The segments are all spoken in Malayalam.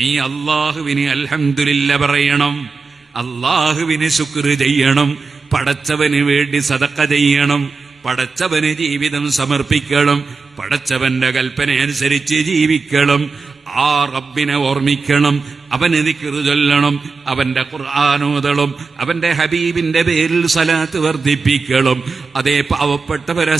നീ അള്ളാഹുവിന് അൽഹംദുലില്ല പറയണം. അള്ളാഹുവിന് ശുക്ർ ചെയ്യണം. പടച്ചവന് വേണ്ടി സതക്ക ചെയ്യണം. പടച്ചവന് ജീവിതം സമർപ്പിക്കണം. പടച്ചവന്റെ കൽപ്പന അനുസരിച്ച് ജീവിക്കണം. ആ റബ്ബിനെ ഓർമ്മിക്കണം. അവന് എനിക്ക് ചൊല്ലണം അവന്റെ ഖുർആാനോതളും അവന്റെ ഹബീബിന്റെ പേരിൽ സലാത്ത് വർദ്ധിപ്പിക്കണം അതേ പാവപ്പെട്ടവരെ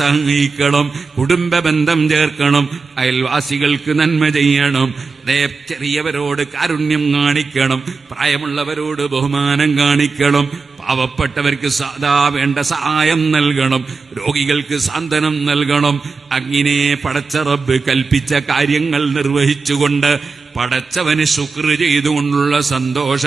സഹായിക്കണം കുടുംബ ബന്ധം ചേർക്കണം അയൽവാസികൾക്ക് നന്മ ചെയ്യണം അതേ ചെറിയവരോട് കാരുണ്യം കാണിക്കണം പ്രായമുള്ളവരോട് ബഹുമാനം കാണിക്കണം പാവപ്പെട്ടവർക്ക് സാധാ വേണ്ട സഹായം നൽകണം രോഗികൾക്ക് സാന്ത്വനം നൽകണം അങ്ങനെ പടച്ചറബ് കൽപ്പിച്ച കാര്യങ്ങൾ നിർവഹിച്ചുകൊണ്ട് പടച്ചവന് ശുക്ർ ചെയ്തുകൊണ്ടുള്ള സന്തോഷ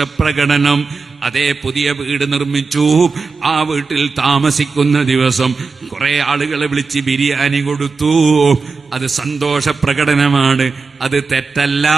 പ്രകടനം അതേ പുതിയ വീട് നിർമ്മിച്ചു. ആ വീട്ടിൽ താമസിക്കുന്ന ദിവസം കുറെ ആളുകളെ വിളിച്ച് ബിരിയാണി കൊടുത്തു. അത് സന്തോഷ പ്രകടനമാണ് അത് തെറ്റല്ല.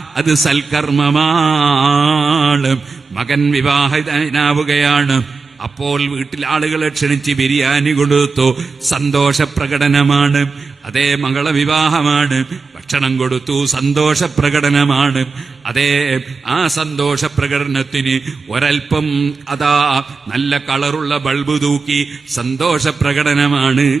അത് സൽക്കർമ്മമാണ്. മകൻ വിവാഹിതനാവുകയാണ്. അപ്പോൾ വീട്ടിൽ ആളുകളെ ക്ഷണിച്ച് ബിരിയാണി കൊടുത്തു. സന്തോഷ പ്രകടനമാണ് അതേ മകളെ വിവാഹമാണ്. ഭക്ഷണം കൊടുത്തു. സന്തോഷ പ്രകടനമാണ് അതേ ആ സന്തോഷ പ്രകടനത്തിന് ഒരൽപ്പം അതാ നല്ല കളറുള്ള ബൾബ് തൂക്കി സന്തോഷ പ്രകടനമാണ്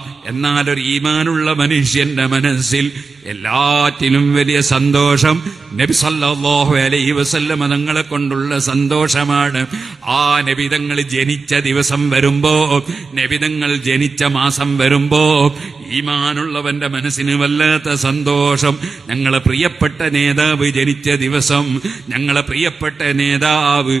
എന്നാൽ ഒരു ഈമാനുള്ള മനുഷ്യന്റെ മനസ്സിൽ എല്ലാറ്റിനും വലിയ സന്തോഷം. നബി സല്ലാഹു അലൈ വസല്ലമ തങ്ങളെ കൊണ്ടുള്ള സന്തോഷമാണ്. ആ നബിതങ്ങൾ ജനിച്ച ദിവസം വരുമ്പോ നബിതങ്ങൾ ജനിച്ച മാസം വരുമ്പോ ഈമാനുള്ളവന്റെ മനസ്സിന് വല്ലാത്ത സന്തോഷം. ഞങ്ങളെ പ്രിയപ്പെട്ട നേതാവ് ജനിച്ച ദിവസം ഞങ്ങളെ പ്രിയപ്പെട്ട നേതാവ്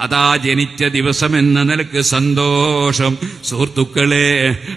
അതാ ജനിച്ച ദിവസം എന്ന നിലയ്ക്ക് സന്തോഷം. സുഹൃത്തുക്കളെ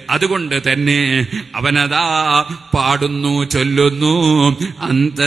അതുകൊണ്ട് തന്നെ അവനതാ പാടുന്നു ചൊല്ലുന്നു. അന്ത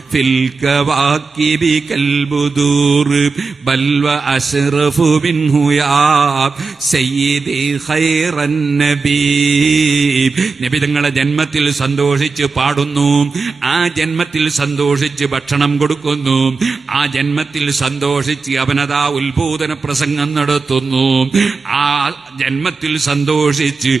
ഫിൽ കവാക്കിബി കൽബുദൂർ. ബൽവ അഷ്റഫു മിൻഹു യാ സയ്യിദി ഖൈറൻ നബീ. നബി തങ്ങളെ ജന്മത്തിൽ സന്തോഷിച്ച് പാടുന്നു. ആ ജന്മത്തിൽ സന്തോഷിച്ച് ഭക്ഷണം കൊടുക്കുന്നു. ആ ജന്മത്തിൽ സന്തോഷിച്ച് അവനതാ ഉത്ബോധന പ്രസംഗം നടത്തുന്നു. ആ ജന്മത്തിൽ സന്തോഷിച്ച്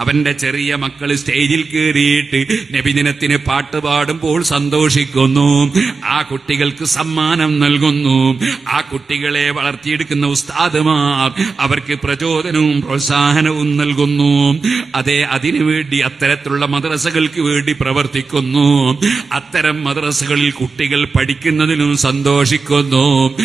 അവന്റെ ചെറിയ മക്കൾ സ്റ്റേജിൽ കയറിയിട്ട് നബിദിനത്തിന് പാട്ട് പാടുമ്പോൾ സന്തോഷിക്കുന്നു. ആ കുട്ടികൾക്ക് സമ്മാനം നൽകുന്നു. ആ കുട്ടികളെ വളർത്തിയെടുക്കുന്ന ഉസ്താദുമാർ അവർക്ക് പ്രചോദനവും പ്രോത്സാഹനവും നൽകുന്നു. അതെ അതിനുവേണ്ടി അത്തരത്തിലുള്ള മദ്രസകൾക്ക് വേണ്ടി പ്രവർത്തിക്കുന്നു. അത്തരം മദ്രസകളിൽ കുട്ടികൾ പഠിക്കുന്നതിനും സന്തോഷിക്കുന്നു.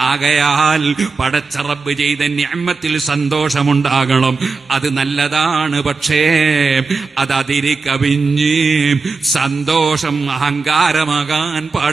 ആകയാൽ പടച്ചറബ് ചെയ്ത ഞമ്മത്തിൽ സന്തോഷമുണ്ടാകണം. അത് നല്ലതാണ് പക്ഷേ അത് കവിഞ്ഞ് സന്തോഷം അഹങ്കാരമാകാൻ പാടില്ല.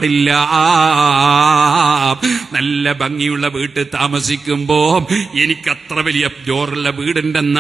നല്ല ഭംഗിയുള്ള വീട്ടിൽ താമസിക്കുമ്പോ എനിക്കത്ര വലിയ ജോറുള്ള വീടുണ്ടെന്ന.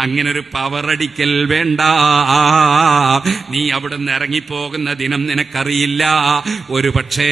അങ്ങനെ ഒരു പവറടിക്കൽ വേണ്ട. നീ അവിടെ നിന്ന് ഇറങ്ങിപ്പോകുന്ന ദിനം നിനക്കറിയില്ല. ഒരു പക്ഷേ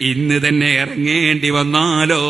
ഇന്ന് തന്നെ ഇറങ്ങേണ്ടി വന്നാലോ?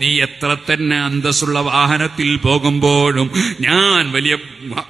നീ എത്ര തന്നെ അന്തസ്സുള്ള വാഹനത്തിൽ പോകുമ്പോഴും ഞാൻ വലിയ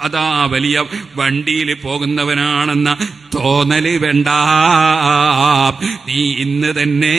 അതാ വലിയ വണ്ടിയിൽ പോകുന്നവനാണെന്ന തോന്നൽ വേണ്ട. നീ ഇന്ന് തന്നെ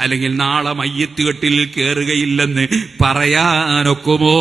അല്ലെങ്കിൽ നാളെ മയ്യത്തുകെട്ടിൽ കയറുകയില്ലെന്ന് പറയാനൊക്കുമോ?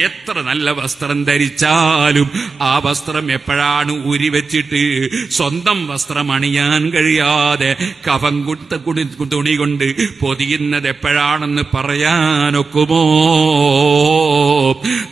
എത്ര നല്ല വസ്ത്രം ധരിച്ചാലും ആ വസ്ത്രം എപ്പോഴാണ് ഊരി വെച്ചിട്ട് സ്വന്തം വസ്ത്രം അണിയാൻ കഴിയാതെ കഫം കുത്ത കുടി തുണി കൊണ്ട് പൊതിയുന്നത് എപ്പോഴാണെന്ന് പറയാനൊക്കുമോ?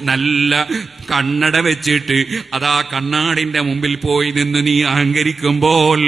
നല്ല കണ്ണട വെച്ചിട്ട് അതാ കണ്ണാടിന്റെ മുമ്പിൽ പോയി നിന്ന് നീ അഹങ്കരിക്കുമ്പോൾ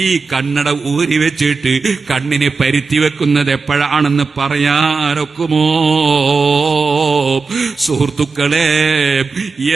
ഈ കണ്ണട ഊരി വെച്ചിട്ട് കണ്ണിനെ പരുത്തി വെക്കുന്നത് എപ്പോഴാണെന്ന് പറയാനൊക്കുമോ? സുഹൃത്തുക്കളെ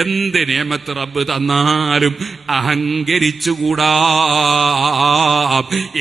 എന്ത് നിയമത്ത് റബ്ബ് തന്നാലും അഹങ്കരിച്ചുകൂടാ.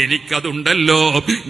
എനിക്കതുണ്ടല്ലോ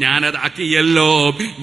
ഞാനതാക്കിയല്ലോ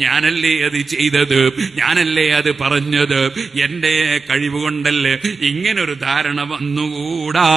ഞാനല്ലേ അത് ചെയ്തത് ഞാനല്ലേ അത് പറഞ്ഞത്. എന്റെ കഴിവ് കൊണ്ടല്ലേ ഇങ്ങനൊരു ധാരണ വന്നുകൂടാ.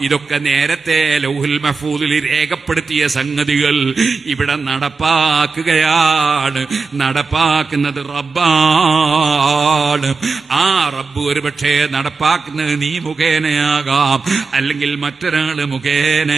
ഇതൊക്കെ നേരത്തെ ലൗഹുൽ മഹഫൂദിൽ രേഖപ്പെടുത്തിയ സംഗതികൾ ഇവിടെ നടപ്പാക്കുകയാണ്. നടപ്പാക്കുന്നത് റബ്ബാണ്. ആ റബ്ബ് ഒരുപക്ഷെ നടപ്പാക്കുന്നത് നീ മുഖേനയാകാം. അല്ലെങ്കിൽ മറ്റൊരാൾ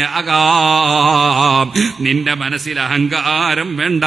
ആകാം നിന്റെ മനസ്സിൽ അഹങ്കാരം വേണ്ട.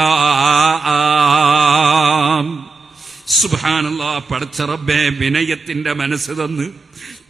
സുബാനുള്ള പടച്ച റബ്ബേ വിനയത്തിന്റെ മനസ്സ് തന്ന്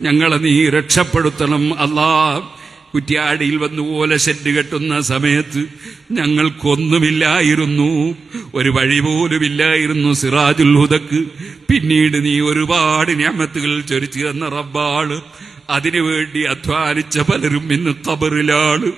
ഞങ്ങളെ നീ രക്ഷപ്പെടുത്തണം. അല്ലാ കുറ്റ്യാടിയിൽ വന്ന് പോലെ ഷെഡ് കെട്ടുന്ന സമയത്ത് ഞങ്ങൾക്കൊന്നുമില്ലായിരുന്നു. ഒരു വഴി പോലുമില്ലായിരുന്നു സിറാജുൽ ഹുദക്ക്. പിന്നീട് നീ ഒരുപാട് ഞാമത്തുകൾ ചൊരിച്ചു തന്ന റബ്ബാണ് അതിനുവേണ്ടി അധ്വാനിച്ച പലരും ഇന്ന് കബറിലാണ്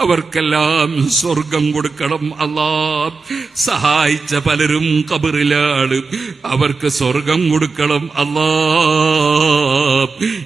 അവർക്കെല്ലാം സ്വർഗം കൊടുക്കണം. അല്ലാ സഹായിച്ച പലരും കബറിലാണ് അവർക്ക് സ്വർഗം കൊടുക്കണം. അല്ലാ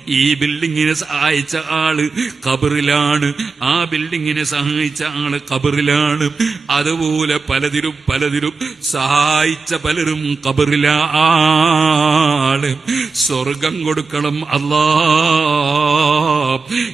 ഈ ബിൽഡിങ്ങിനെ സഹായിച്ച ആൾ കബറിലാണ് ആ ബിൽഡിങ്ങിനെ സഹായിച്ച ആൾ കബറിലാണ് അതുപോലെ പലതിലും പലതിലും സഹായിച്ച പലരും കബറിലാണ് സ്വർഗം കൊടുക്കണം. അല്ലാ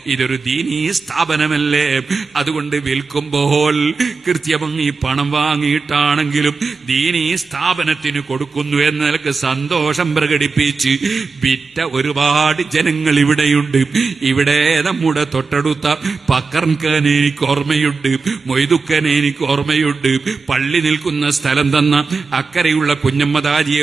ഇതൊരു ദീനീ സ്ഥാപനമല്ലേ? അതുകൊണ്ട് വിൽക്കുമ്പോൾ കൃത്യമങ്ങി പണം വാങ്ങിയിട്ടാണെങ്കിലും ദീനീ സ്ഥാപനത്തിന് കൊടുക്കുന്നു എന്ന സന്തോഷം പ്രകടിപ്പിച്ച് വിറ്റ ഒരുപാട് ജനങ്ങൾ ഇവിടെയുണ്ട്. ഇവിടെ നമ്മുടെ തൊട്ടടുത്ത പക്കർക്കനെ എനിക്ക് ഓർമ്മയുണ്ട് മൊയ്തുക്കനെ എനിക്ക് ഓർമ്മയുണ്ട് പള്ളി നിൽക്കുന്ന സ്ഥലം തന്ന അക്കരയുള്ള കുഞ്ഞമ്മദാജിയെ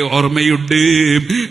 ഓർമ്മയുണ്ട്.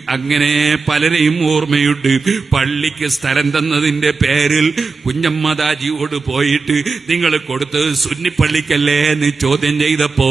അങ്ങനെ പലരെയും ഓർമ്മയുണ്ട്. പള്ളിക്ക് സ്ഥലം തന്നതിന്റെ പേരിൽ കുഞ്ഞമ്മദാജിയോട് പോയിട്ട് നിങ്ങൾ കൊടുത്തത് സുന്നിപ്പള്ളിക്കല്ലേ എന്ന് ചോദ്യം ചെയ്തപ്പോ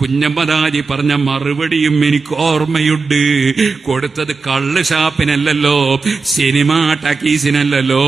കുഞ്ഞമ്മദാജി പറഞ്ഞ മറുപടിയും എനിക്ക് ഓർമ്മയുണ്ട്. കൊടുത്തത് കള്ള് ഷാപ്പിനല്ലല്ലോ സിനിമ ടക്കീസിനല്ലല്ലോ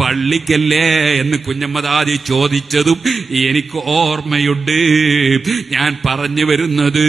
പള്ളിക്കല്ലേ എന്ന് കുഞ്ഞമ്മദാരി ചോദിച്ചതും എനിക്ക് ഓർമ്മയുണ്ട്. ഞാൻ പറഞ്ഞു വരുന്നത്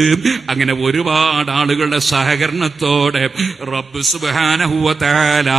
അങ്ങനെ ഒരുപാട് ആളുകളുടെ സഹകരണത്തോടെ റബ്ബ് സുബാനഹുവല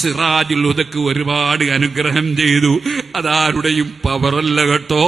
സിറാജുൽ ഉദക്ക് ഒരുപാട് അനുഗ്രഹം ചെയ്തു. അതാരുടെയും പവറല്ല കേട്ടോ.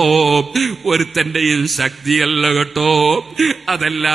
ഒരുത്തന്റെയും ശക്തിയല്ല കേട്ടോ. അതല്ല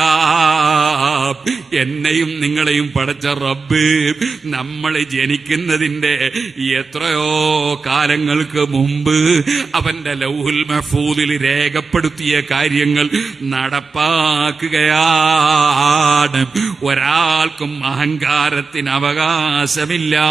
എന്നെയും നിങ്ങളെയും പടച്ച റബ്ബ് നമ്മൾ ജനിക്കുന്നതിന്റെ എത്രയോ കാലങ്ങൾക്ക് മുമ്പ് അവന്റെ ലൗഹുൽ മഹൂദിൽ രേഖപ്പെടുത്തിയ കാര്യങ്ങൾ നടപ്പാക്കുകയാണ്. ഒരാൾക്കും അഹങ്കാരത്തിന് അവകാശമില്ല.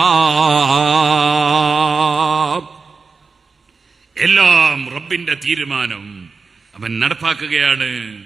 എല്ലാം റബ്ബിന്റെ തീരുമാനം അവൻ നടപ്പാക്കുകയാണ്.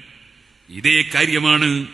ഇതേ കാര്യമാണ്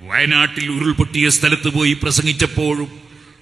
വയനാട്ടിൽ ഉരുൾപൊട്ടിയ സ്ഥലത്ത് പോയി പ്രസംഗിച്ചപ്പോഴും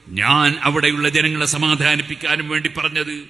ഞാൻ അവിടെയുള്ള ജനങ്ങളെ സമാധാനിപ്പിക്കാനും വേണ്ടി പറഞ്ഞത്.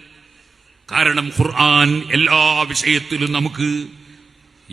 കാരണം ഖുർആൻ എല്ലാ വിഷയത്തിലും നമുക്ക്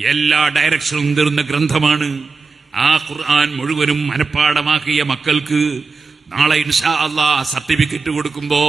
എല്ലാ ഡയറക്ഷനും തരുന്ന ഗ്രന്ഥമാണ്. ആ ഖുർആൻ മുഴുവനും മനഃപ്പാടമാക്കിയ മക്കൾക്ക് നാളെ ഇൻഷാ അള്ളാ സർട്ടിഫിക്കറ്റ് കൊടുക്കുമ്പോ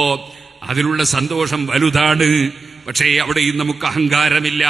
അതിലുള്ള സന്തോഷം വലുതാണ്. പക്ഷേ അവിടെയും നമുക്ക് അഹങ്കാരമില്ല.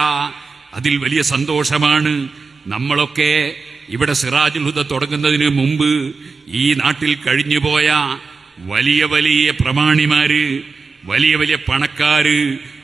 അതിൽ വലിയ സന്തോഷമാണ്. നമ്മളൊക്കെ ഇവിടെ സിറാജുൽ ഹുദ തുടങ്ങുന്നതിന് മുമ്പ് ഈ നാട്ടിൽ കഴിഞ്ഞുപോയ വലിയ വലിയ പ്രമാണിമാര് വലിയ വലിയ പണക്കാര്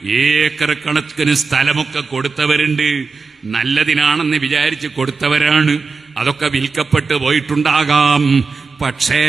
ഏക്കർ കണക്കിന് സ്ഥലമൊക്കെ കൊടുത്തവരുണ്ട്. നല്ലതിനാണെന്ന് വിചാരിച്ച് കൊടുത്തവരാണ്. അതൊക്കെ വിൽക്കപ്പെട്ട് പോയിട്ടുണ്ടാകാം. പക്ഷേ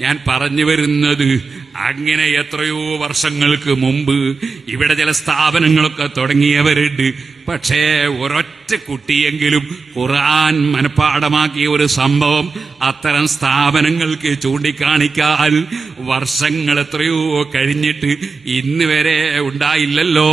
ഞാൻ പറഞ്ഞു വരുന്നത് അങ്ങനെ എത്രയോ വർഷങ്ങൾക്ക് മുമ്പ് ഇവിടെ ചില സ്ഥാപനങ്ങളൊക്കെ തുടങ്ങിയവരുണ്ട്. പക്ഷേ ഒരൊറ്റ കുട്ടിയെങ്കിലും ഖുർആൻ മനഃപ്പാടമാക്കിയ ഒരു സംഭവം അത്തരം സ്ഥാപനങ്ങൾക്ക് ചൂണ്ടിക്കാണിക്കാൻ വർഷങ്ങൾ എത്രയോ കഴിഞ്ഞിട്ട് ഇന്ന് വരെ ഉണ്ടായില്ലല്ലോ.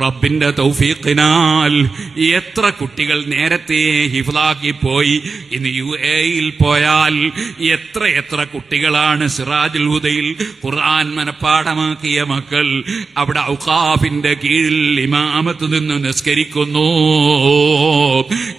റബ്ബിന്റെ തൗഫീഖിനാൽ. എത്ര കുട്ടികൾ നേരത്തെ ഹിഫ്ലാക്കി പോയി ഇന്ന് യു എയിൽ പോയാൽ എത്ര എത്ര കുട്ടികളാണ് സിറാജുൽ ഹുദയിൽ ഖുർആൻ മനപ്പാഠമാക്കിയ മക്കൾ അവിടെ ഔഖാഫിന്റെ കീഴിൽ ഇമാമത്ത് നിന്ന് നിസ്കരിക്കുന്നു.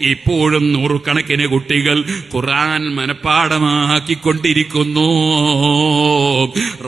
ഇപ്പോഴും നൂറുകണക്കിന് കുട്ടികൾ ഖുർആൻ മനപ്പാഠമാക്കിക്കൊണ്ടിരിക്കുന്നു.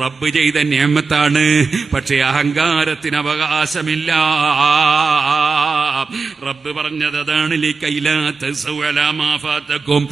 റബ്ബ് ചെയ്ത നിയമത്താണ് പക്ഷെ അഹങ്കാരത്തിന് അവകാശമില്ല. റബ്ബ് പറഞ്ഞത് അതാണ് ും.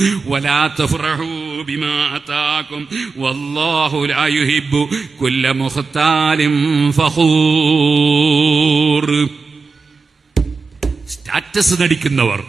സ്റ്റാറ്റസ് നടിക്കുന്നവർ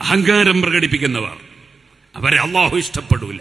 അഹങ്കാരം പ്രകടിപ്പിക്കുന്നവർ അവരെ അള്ളാഹു ഇഷ്ടപ്പെടൂല.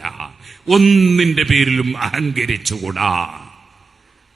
ഒന്നിന്റെ പേരിലും അഹങ്കരിച്ചുകൂടാ.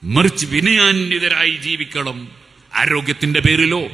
മറിച്ച് വിനയാന്വിതരായി ജീവിക്കണം. ആരോഗ്യത്തിന്റെ പേരിലോ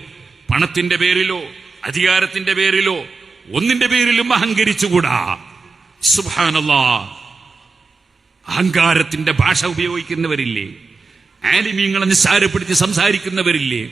പണത്തിന്റെ പേരിലോ അധികാരത്തിന്റെ പേരിലോ ഒന്നിന്റെ പേരിലും അഹങ്കരിച്ചുകൂടാ. സുബാനല്ലാ അഹങ്കാരത്തിന്റെ ഭാഷ ഉപയോഗിക്കുന്നവരില്ലേ? ആലിമീങ്ങളെ നിസ്സാരപ്പെടുത്തി സംസാരിക്കുന്നവരില്ലേ?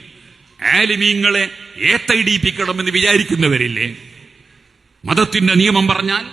ആലിമീങ്ങളെ ഏത്തയിടിപ്പിക്കണമെന്ന് വിചാരിക്കുന്നവരില്ലേ? മതത്തിന്റെ നിയമം പറഞ്ഞാൽ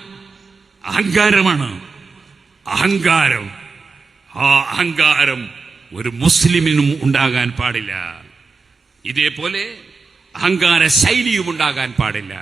അഹങ്കാരമാണ്. അഹങ്കാരം. ആ അഹങ്കാരം ഒരു മുസ്ലിമിനും ഉണ്ടാകാൻ പാടില്ല. ഇതേപോലെ അഹങ്കാര ശൈലിയും ഉണ്ടാകാൻ പാടില്ല.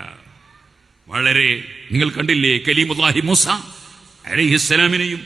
വളരെ നിങ്ങൾ കണ്ടില്ലേ കലീമുല്ലാഹി മൂസ അലഹിസ്സലാമിനെയും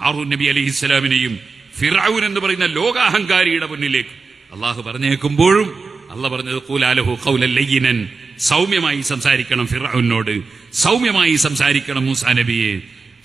ഹാറൂൻ നബി അലഹിസ്സലാമിനെയും ഫിറാവുൻ എന്ന് പറയുന്ന ലോകാഹങ്കാരിയുടെ മുന്നിലേക്ക് അള്ളാഹു പറഞ്ഞേക്കുമ്പോഴും അല്ല പറഞ്ഞത് കൂലാലഹു ഖൗലൻ ലയ്യിനൻ സൗമ്യമായി സംസാരിക്കണം ഫിറാവുനോട് സൗമ്യമായി സംസാരിക്കണം മൂസാ നബിയെ.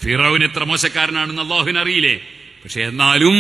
ഫിറാവുൻ എത്ര മോശക്കാരനാണെന്ന് അള്ളാഹുവിന് അറിയില്ലേ പക്ഷെ എന്നാലും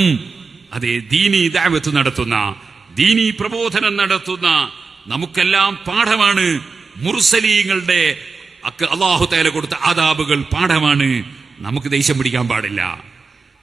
അതേ ദീനി ദാവത്ത് നടത്തുന്ന ദീനി പ്രബോധനം നടത്തുന്ന നമുക്കെല്ലാം പാഠമാണ്. മുർസലീങ്ങളുടെ അള്ളാഹു തേല കൊടുത്ത ആദാബുകൾ പാഠമാണ്. നമുക്ക് ദേഷ്യം പിടിക്കാൻ പാടില്ല.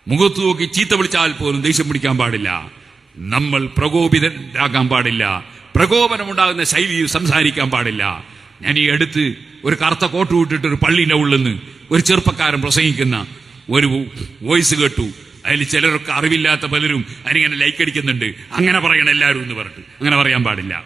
മുഖത്ത് നോക്കി ചീത്ത വിളിച്ചാൽ പോലും ദേഷ്യം പിടിക്കാൻ പാടില്ല. നമ്മൾ പ്രകോപിതരാകാൻ പാടില്ല. പ്രകോപനമുണ്ടാകുന്ന ശൈലിയിൽ സംസാരിക്കാൻ പാടില്ല. ഞാൻ ഈ അടുത്ത് ഒരു കറുത്ത കോട്ട് വിട്ടിട്ട് ഒരു പള്ളിന്റെ ഉള്ളിൽ നിന്ന് ഒരു ചെറുപ്പക്കാരൻ പ്രസംഗിക്കുന്ന ഒരു വോയിസ് കേട്ടു. അതിൽ ചിലരൊക്കെ അറിവില്ലാത്ത പലരും അതിനിങ്ങനെ ലൈക്ക് അടിക്കുന്നുണ്ട്. അങ്ങനെ പറയണം എല്ലാവരും എന്ന് പറഞ്ഞിട്ട്. അങ്ങനെ പറയാൻ പാടില്ല.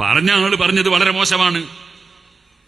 പറഞ്ഞ ആൾ പറഞ്ഞത് വളരെ മോശമാണ്.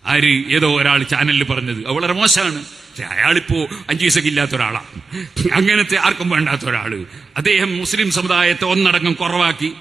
ആര് ഏതോ ഒരാൾ ചാനലിൽ പറഞ്ഞത്. അത് വളരെ മോശമാണ്. അയാളിപ്പോ അഞ്ചു പൈസക്ക് ഇല്ലാത്ത ഒരാളാണ് അങ്ങനത്തെ ആർക്കും വേണ്ടാത്ത ഒരാൾ അദ്ദേഹം മുസ്ലിം സമുദായത്തെ ഒന്നടങ്കം കുറവാക്കി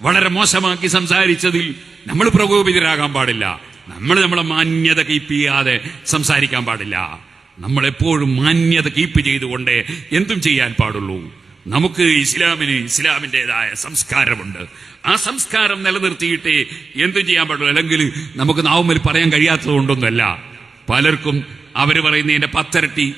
വളരെ മോശമാക്കി സംസാരിച്ചതിൽ നമ്മൾ പ്രകോപിതരാകാൻ പാടില്ല. നമ്മൾ നമ്മളെ മാന്യത കീപ്പ് ചെയ്യാതെ സംസാരിക്കാൻ പാടില്ല. നമ്മൾ എപ്പോഴും മാന്യത കീപ്പ് ചെയ്തുകൊണ്ട് എന്തും ചെയ്യാൻ പാടുള്ളൂ. നമുക്ക് ഇസ്ലാമിന് ഇസ്ലാമിന്റെതായ സംസ്കാരമുണ്ട്. ആ സംസ്കാരം നിലനിർത്തിയിട്ട് എന്തും ചെയ്യാൻ പാടുള്ളൂ. അല്ലെങ്കിൽ നമുക്ക് നാവുമ്മൽ പറയാൻ കഴിയാത്തത് കൊണ്ടൊന്നുമല്ല പലർക്കും അവർ പറയുന്നതിന്റെ പത്തരട്ടി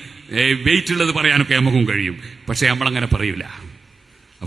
വെയിറ്റ് ഉള്ളത് പറയാനൊക്കെ നമുക്കും കഴിയും. പക്ഷെ നമ്മളങ്ങനെ പറയൂല.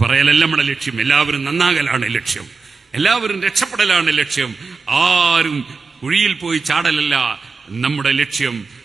പറയലല്ല നമ്മുടെ ലക്ഷ്യം. എല്ലാവരും നന്നാകലാണ് ലക്ഷ്യം. എല്ലാവരും രക്ഷപ്പെടലാണ് ലക്ഷ്യം. ആരും കുഴിയിൽ പോയി ചാടലല്ല. നമ്മുടെ ലക്ഷ്യം